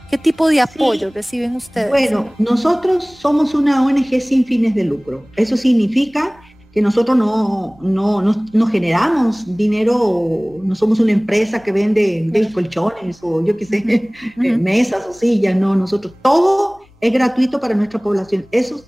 ¿Qué tipo de apoyo reciben ustedes? Bueno, nosotros somos una ONG sin fines de lucro. Eso significa que nosotros no, no, generamos dinero, no somos una empresa que vende, colchones o yo qué sé, mesas o sillas, no, nosotros todo es gratuito para nuestra población. Eso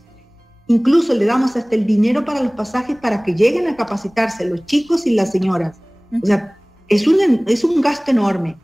incluso le damos hasta el dinero para los pasajes para que lleguen a capacitarse los chicos y las señoras. O sea, es un, es un gasto enorme.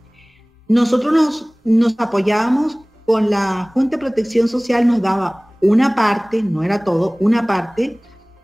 Nosotros nos, nos apoyábamos con la Junta de Protección Social, nos daba una parte, no era todo, una parte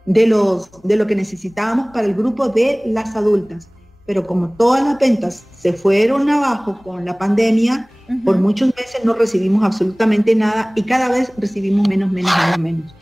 de, los, de lo que necesitábamos para el grupo de las adultas. Pero como todas las ventas se fueron abajo con la pandemia, por muchos meses no recibimos absolutamente nada y cada vez recibimos menos, menos, menos, menos.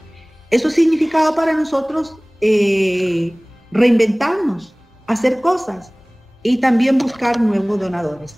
Eso significaba para nosotros eh, reinventarnos, hacer cosas y también buscar nuevos donadores.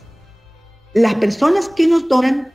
Las personas que nos donan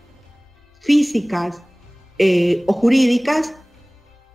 físicas eh, o jurídicas,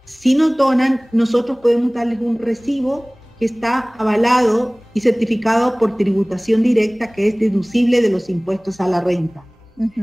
si nos donan, nosotros podemos darles un recibo que está avalado y certificado por tributación directa que es deducible de los impuestos a la renta.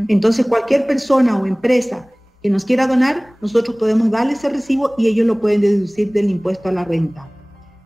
Entonces, cualquier persona o empresa que nos quiera donar, nosotros podemos darle ese recibo y ellos lo pueden deducir del impuesto a la renta.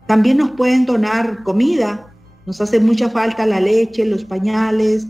También nos pueden donar comida, nos hace mucha falta la leche, los pañales,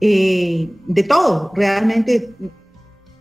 eh, de todo, realmente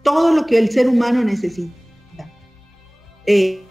todo lo que el ser humano necesita. Eh,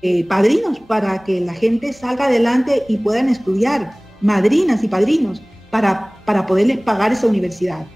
eh, padrinos para que la gente salga adelante y puedan estudiar, madrinas y padrinos para, para poderles pagar esa universidad.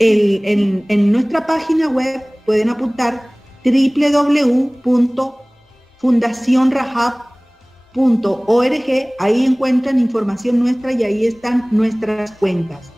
En, nuestra página web pueden apuntar www.fundacionrahab.org, ahí encuentran información nuestra y ahí están nuestras cuentas.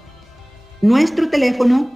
Nuestro teléfono,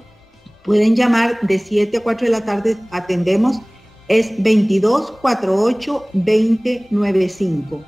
pueden llamar de 7 a 4 de la tarde, atendemos es 2248 2095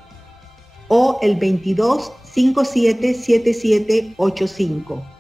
o el 22 7785.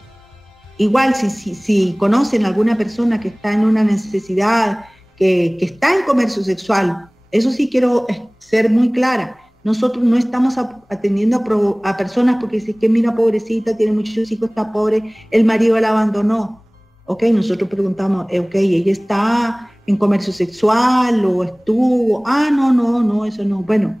Igual, si, si, si, conocen alguna persona que está en una necesidad, que, que, está en comercio sexual, eso sí quiero ser muy clara. Nosotros no estamos atendiendo a, personas porque es que mira, pobrecita, tiene muchos hijos, está pobre, el marido la abandonó. Ok, nosotros preguntamos, eh, ok, ella está en comercio sexual o estuvo, ah, no, no, no, eso no. Bueno,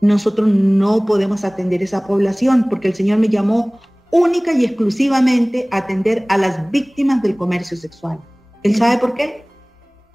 nosotros no podemos atender esa población porque el Señor me llamó única y exclusivamente atender a las víctimas del comercio sexual. ¿Él sabe por qué?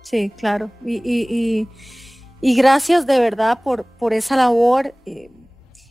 Sí, claro. Y, gracias de verdad por, por esa labor. Eh,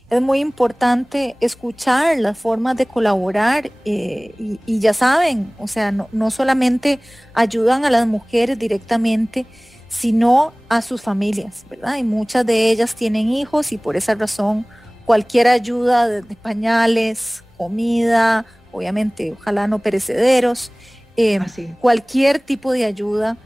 es muy importante escuchar las formas de colaborar eh, y, ya saben, o sea, no, solamente ayudan a las mujeres directamente, sino a sus familias, ¿verdad? Y muchas de ellas tienen hijos y por esa razón cualquier ayuda de, pañales, comida, obviamente, ojalá no perecederos, eh, cualquier tipo de ayuda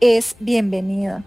es bienvenida.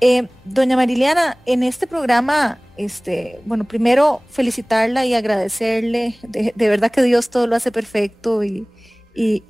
Eh, doña Mariliana, en este programa, este, bueno, primero felicitarla y agradecerle, de, verdad que Dios todo lo hace perfecto y,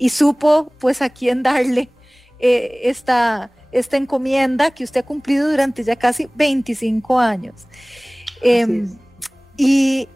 supo pues a quién darle eh, esta, esta encomienda que usted ha cumplido durante ya casi 25 años. Em, y,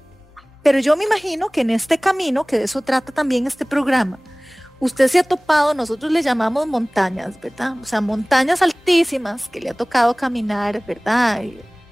pero yo me imagino que en este camino, que de eso trata también este programa, usted se ha topado, nosotros le llamamos montañas, ¿verdad? O sea, montañas altísimas que le ha tocado caminar, ¿verdad?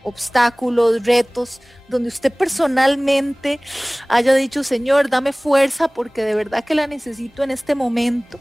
obstáculos, retos, donde usted personalmente haya dicho, Señor, dame fuerza porque de verdad que la necesito en este momento.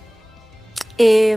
Eh,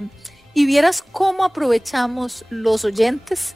y vieras cómo aprovechamos los oyentes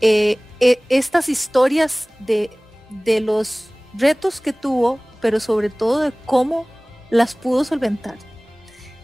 eh, e, estas historias de, de los retos que tuvo, pero sobre todo de cómo las pudo solventar.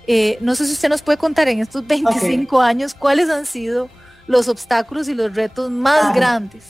Eh, no sé si usted nos puede contar en estos 25 años cuáles han sido los obstáculos y los retos más grandes.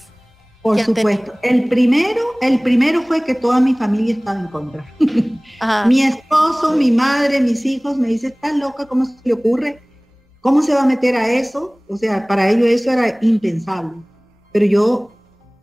Por supuesto. El primero, el primero fue que toda mi familia estaba en contra. mi esposo, mi madre, mis hijos me dicen, ¿estás loca? ¿Cómo se le ocurre? ¿Cómo se va a meter a eso? O sea, para ellos eso era impensable. Pero yo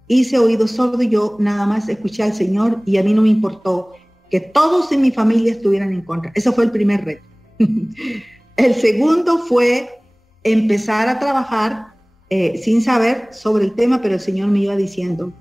hice oído sordo y yo nada más escuché al Señor y a mí no me importó que todos en mi familia estuvieran en contra. Eso fue el primer reto. el segundo fue empezar a trabajar eh, sin saber sobre el tema, pero el Señor me iba diciendo.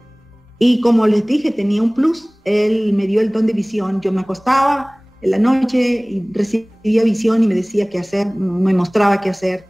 Y como les dije, tenía un plus. Él me dio el don de visión. Yo me acostaba en la noche y recibía visión y me decía qué hacer, me mostraba qué hacer.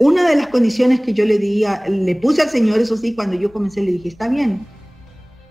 Una de las condiciones que yo le di, le puse al Señor, eso sí, cuando yo comencé, le dije, está bien,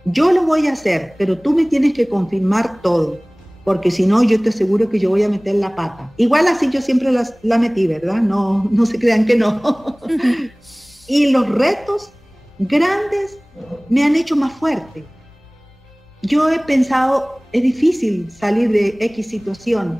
yo lo voy a hacer, pero tú me tienes que confirmar todo porque si no, yo te aseguro que yo voy a meter la pata. Igual así yo siempre la metí, ¿verdad? No, no se crean que no. y los retos grandes me han hecho más fuerte. Yo he pensado, es difícil salir de X situación.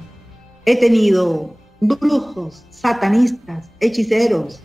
He tenido brujos, satanistas, hechiceros,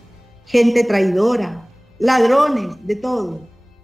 gente traidora, ladrones, de todo.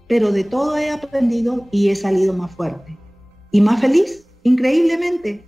Pero de todo he aprendido y he salido más fuerte y más feliz, increíblemente.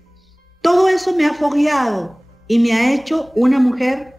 Todo eso me ha fogueado y me ha hecho una mujer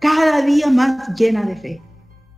cada día más llena de fe.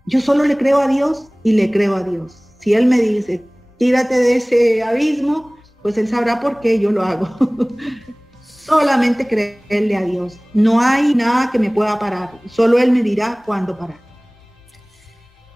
Yo solo le creo a Dios y le creo a Dios. Si Él me dice, tírate de ese abismo, pues Él sabrá por qué yo lo hago. Solamente creerle a Dios. No hay nada que me pueda parar. Solo Él me dirá cuándo parar.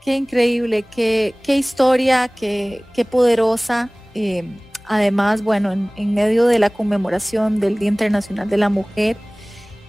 Qué increíble, qué, qué historia, qué, qué poderosa. Eh, además, bueno, en, medio de la conmemoración del Día Internacional de la Mujer,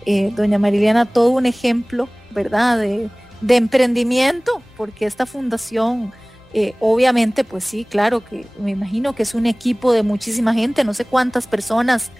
eh, doña Mariliana, todo un ejemplo, ¿verdad? De, emprendimiento, porque esta fundación, eh, obviamente, pues sí, claro que me imagino que es un equipo de muchísima gente, no sé cuántas personas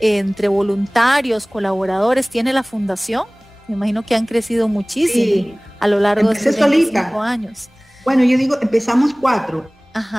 entre voluntarios, colaboradores tiene la fundación. Me imagino que han crecido muchísimo a lo largo de estos cinco años. Bueno, yo digo, empezamos cuatro.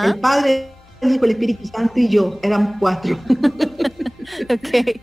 El Padre, el Hijo, el Espíritu Santo y yo, éramos cuatro. ok.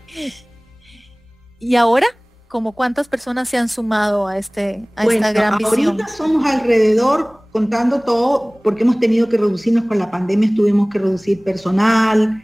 ¿Y ahora? ¿Como cuántas personas se han sumado a, este, a esta gran visión? Ahorita somos alrededor, contando todo, porque hemos tenido que reducirnos con la pandemia, tuvimos que reducir personal,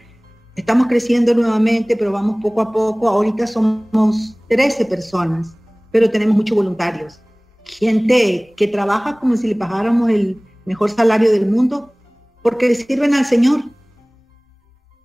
estamos creciendo nuevamente, pero vamos poco a poco. Ahorita somos 13 personas, pero tenemos muchos voluntarios gente que trabaja como si le pagáramos el mejor salario del mundo, porque le sirven al Señor.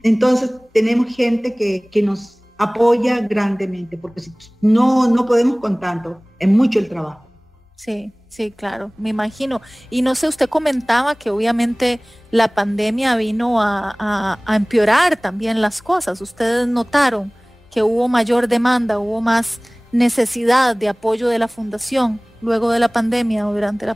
Entonces tenemos gente que, nos apoya grandemente, porque no, no podemos con tanto, es mucho el trabajo. Sí, sí, claro, me imagino. Y no sé, usted comentaba que obviamente la pandemia vino a, a empeorar también las cosas. Ustedes notaron que hubo mayor demanda, hubo más necesidad de apoyo de la fundación luego de la pandemia o durante la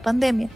pandemia?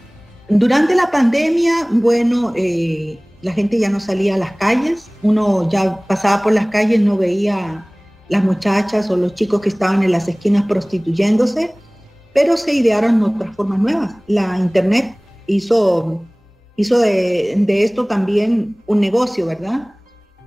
Durante la pandemia, bueno, eh, la gente ya no salía a las calles, uno ya pasaba por las calles, no veía las muchachas o los chicos que estaban en las esquinas prostituyéndose, pero se idearon otras formas nuevas. La internet hizo, hizo de, de esto también un negocio, ¿verdad?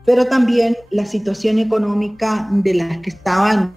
Pero también la situación económica de las que estaban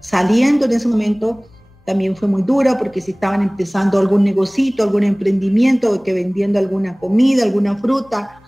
saliendo en ese momento también fue muy dura porque si estaban empezando algún negocito, algún emprendimiento, que vendiendo alguna comida, alguna fruta,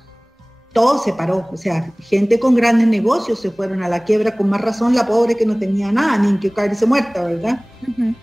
todo se paró. O sea, gente con grandes negocios se fueron a la quiebra, con más razón la pobre que no tenía nada, ni en que caerse muerta, ¿verdad?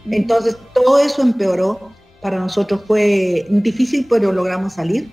Entonces, todo eso empeoró. Para nosotros fue difícil, pero logramos salir.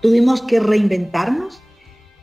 Tuvimos que reinventarnos.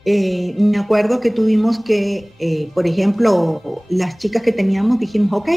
Eh, me acuerdo que tuvimos que, eh, por ejemplo, las chicas que teníamos dijimos, ok,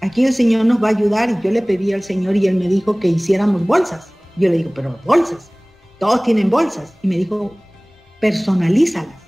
aquí el Señor nos va a ayudar y yo le pedí al Señor y Él me dijo que hiciéramos bolsas. Yo le digo, pero bolsas, todos tienen bolsas. Y me dijo, personalízalas.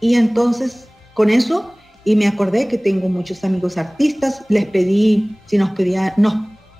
Y entonces con eso, y me acordé que tengo muchos amigos artistas, les pedí si nos, pedían, nos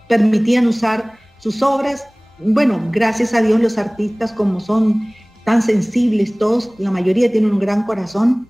permitían usar sus obras. Bueno, gracias a Dios los artistas como son tan sensibles, todos, la mayoría tienen un gran corazón.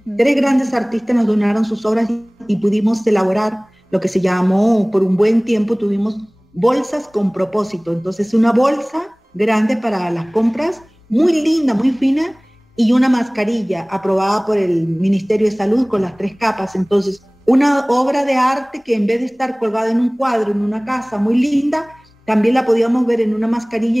Tres grandes artistas nos donaron sus obras y pudimos elaborar lo que se llamó, por un buen tiempo tuvimos bolsas con propósito. Entonces una bolsa grande para las compras, muy linda, muy fina, y una mascarilla aprobada por el Ministerio de Salud con las tres capas. Entonces, una obra de arte que en vez de estar colgada en un cuadro, en una casa muy linda, también la podíamos ver en una mascarilla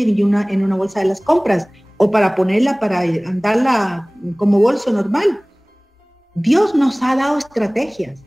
y una, en una bolsa de las compras, o para ponerla, para andarla como bolso normal. Dios nos ha dado estrategias.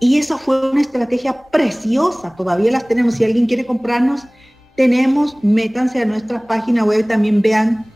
Y esa fue una estrategia preciosa, todavía las tenemos. Si alguien quiere comprarnos, tenemos, métanse a nuestra página web, también vean,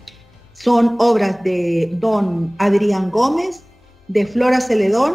son obras de don Adrián Gómez, de Flora Celedón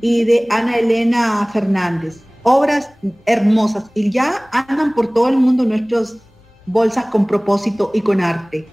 y de Ana Elena Fernández. Obras hermosas y ya andan por todo el mundo nuestras bolsas con propósito y con arte.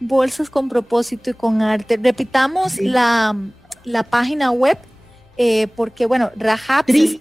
Bolsas con propósito y con arte. Repitamos la, la página web eh, porque bueno, Rahab sí,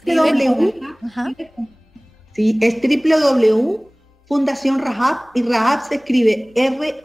es www Fundación Rahab y Rahab se escribe R-A-H-A-B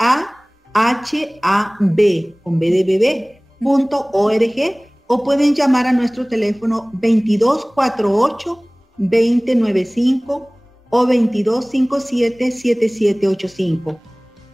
con B de bebé, punto org o pueden llamar a nuestro teléfono 2248 2095 o 2257 7785.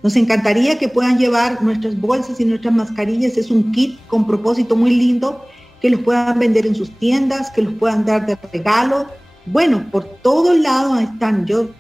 Nos encantaría que puedan llevar nuestras bolsas y nuestras mascarillas. Es un kit con propósito muy lindo, que los puedan vender en sus tiendas, que los puedan dar de regalo. Bueno, por todos lados están. Yo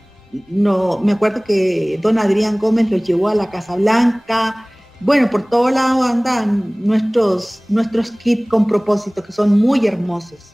no me acuerdo que don Adrián Gómez los llevó a la Casa Blanca. Bueno, por todos lados andan nuestros, nuestros kits con propósito, que son muy hermosos.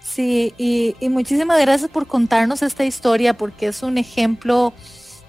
Sí, y, y muchísimas gracias por contarnos esta historia, porque es un ejemplo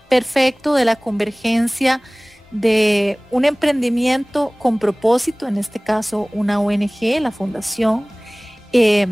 perfecto de la convergencia de un emprendimiento con propósito, en este caso una ONG, la fundación, eh,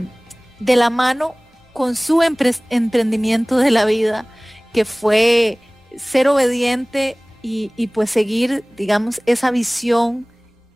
de la mano con su emprendimiento de la vida, que fue ser obediente y, y, pues seguir, digamos, esa visión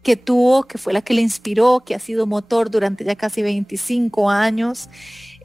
que tuvo, que fue la que le inspiró, que ha sido motor durante ya casi 25 años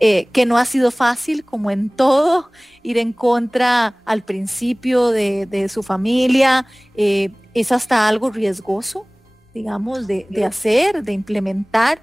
eh, que no ha sido fácil, como en todo, ir en contra al principio de, su familia, eh, es hasta algo riesgoso, digamos, de, hacer, de implementar.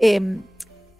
Em,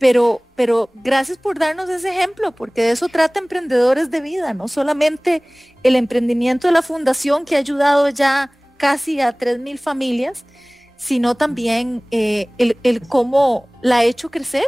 pero, pero gracias por darnos ese ejemplo, porque de eso trata Emprendedores de Vida, no solamente el emprendimiento de la fundación que ha ayudado ya casi a 3.000 familias, sino también eh, el, el, cómo la ha hecho crecer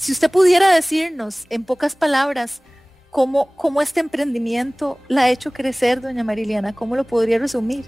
si usted pudiera decirnos en pocas palabras cómo, cómo este emprendimiento la ha hecho crecer, doña Mariliana, ¿cómo lo podría resumir?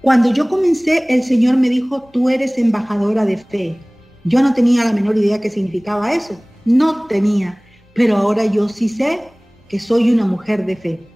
Cuando yo comencé, el Señor me dijo, tú eres embajadora de fe. Yo no tenía la menor idea qué significaba eso. No tenía. Pero ahora yo sí sé que soy una mujer de fe.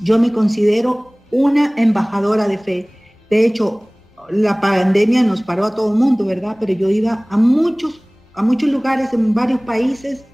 Yo me considero una embajadora de fe. De hecho, la pandemia nos paró a todo el mundo, ¿verdad? Pero yo iba a muchos a muchos lugares en varios países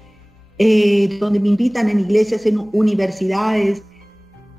eh, donde me invitan en iglesias, en universidades,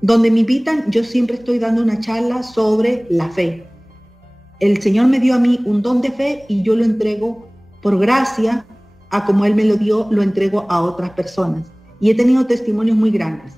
donde me invitan, yo siempre estoy dando una charla sobre la fe. El Señor me dio a mí un don de fe y yo lo entrego por gracia, a como Él me lo dio, lo entrego a otras personas. Y he tenido testimonios muy grandes.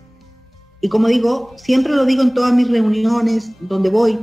Y como digo, siempre lo digo en todas mis reuniones donde voy,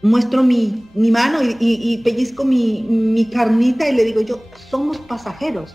muestro mi, mano y, pellizco mi, carnita y le digo yo, somos pasajeros.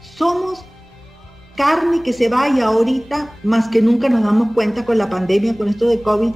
Somos carne que se vaya ahorita, más que nunca nos damos cuenta con la pandemia, con esto de COVID,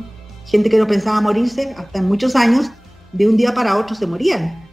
gente que no pensaba morirse, hasta en muchos años, de un día para otro se morían.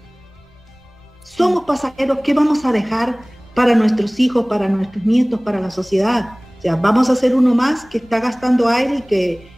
Somos pasajeros, ¿qué vamos a dejar para nuestros hijos, para nuestros nietos, para la sociedad? O sea, vamos a ser uno más que está gastando aire y que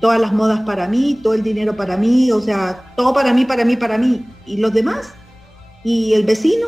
todas las modas para mí, todo el dinero para mí, o sea, todo para mí, para mí, para mí. ¿Y los demás? ¿Y el vecino?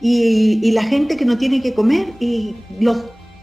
¿Y, la gente que no tiene que comer? ¿Y los,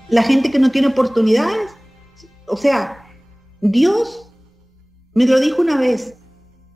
la gente que no tiene oportunidades? O sea, Dios me lo dijo una vez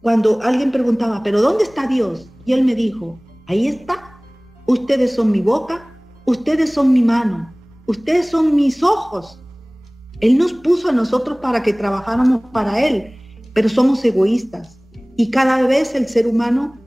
cuando alguien preguntaba, ¿pero dónde está Dios? Y él me dijo, ahí está. Ustedes son mi boca, ustedes son mi mano, ustedes son mis ojos, él nos puso a nosotros para que trabajáramos para Él, pero somos egoístas. Y cada vez el ser humano,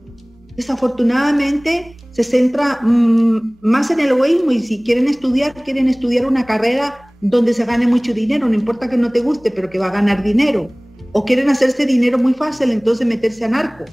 desafortunadamente, se centra mm, más en el egoísmo y si quieren estudiar, quieren estudiar una carrera donde se gane mucho dinero, no importa que no te guste, pero que va a ganar dinero. O quieren hacerse dinero muy fácil, entonces meterse a narco.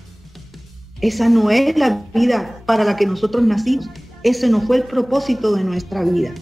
Esa no es la vida para la que nosotros nacimos. Ese no fue el propósito de nuestra vida.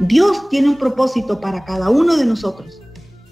Dios tiene un propósito para cada uno de nosotros.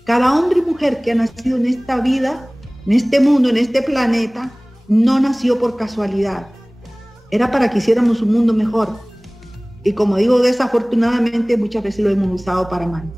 Cada hombre y mujer que ha nacido en esta vida, en este mundo, en este planeta, no nació por casualidad. Era para que hiciéramos un mundo mejor. Y como digo, desafortunadamente muchas veces lo hemos usado para mal.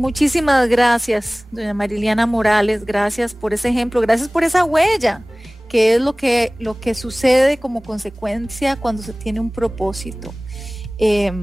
Muchísimas gracias, doña Mariliana Morales. Gracias por ese ejemplo, gracias por esa huella, que es lo que, lo que sucede como consecuencia cuando se tiene un propósito. Em,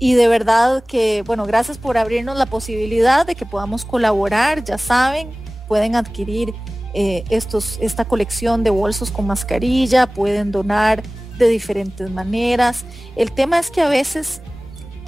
y de verdad que, bueno, gracias por abrirnos la posibilidad de que podamos colaborar, ya saben, pueden adquirir eh, estos, esta colección de bolsos con mascarilla, pueden donar de diferentes maneras. El tema es que a veces,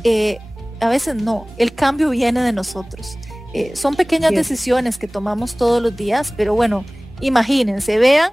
eh, a veces no, el cambio viene de nosotros. Eh, son pequeñas decisiones que tomamos todos los días, pero bueno, imagínense, vean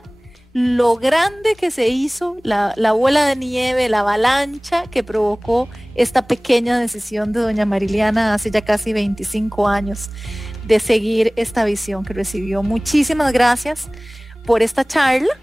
lo grande que se hizo, la, la, bola de nieve, la avalancha que provocó esta pequeña decisión de doña Mariliana hace ya casi 25 años de seguir esta visión que recibió. Muchísimas gracias por esta charla.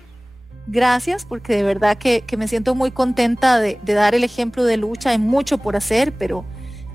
Gracias porque de verdad que, me siento muy contenta de, dar el ejemplo de lucha. Hay mucho por hacer, pero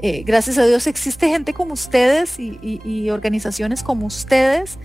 Eh, gracias a Dios existe gente como ustedes y, organizaciones como ustedes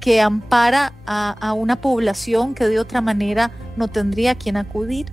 que ampara a, una población que de otra manera no tendría a quien acudir.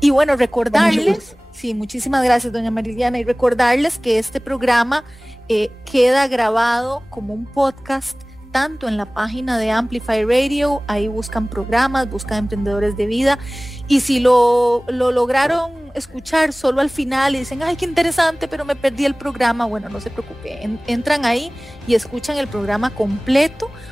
Y bueno, recordarles, sí, muchísimas gracias, doña Mariliana, y recordarles que este programa eh, queda grabado como un podcast tanto en la página de Amplify Radio, ahí buscan programas, buscan emprendedores de vida, y si lo, lograron escuchar solo al final y dicen, ay, qué interesante, pero me perdí el programa, bueno, no se preocupe, entran ahí y escuchan el programa completo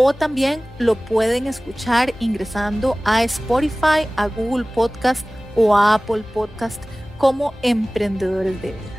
o también lo pueden escuchar ingresando a Spotify, a Google Podcast o a Apple Podcast como emprendedores de vida.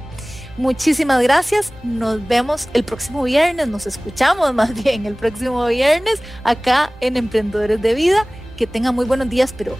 Muchísimas gracias. Nos vemos el próximo viernes. Nos escuchamos más bien el próximo viernes acá en Emprendedores de Vida. Que tengan muy buenos días, pero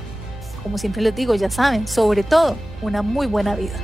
como siempre les digo, ya saben, sobre todo, una muy buena vida.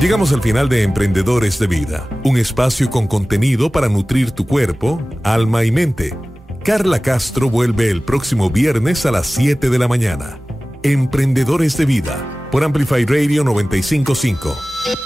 Llegamos al final de Emprendedores de Vida, un espacio con contenido para nutrir tu cuerpo, alma y mente. Carla Castro vuelve el próximo viernes a las 7 de la mañana. Emprendedores de Vida por Amplify Radio 955.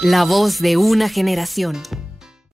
La voz de una generación.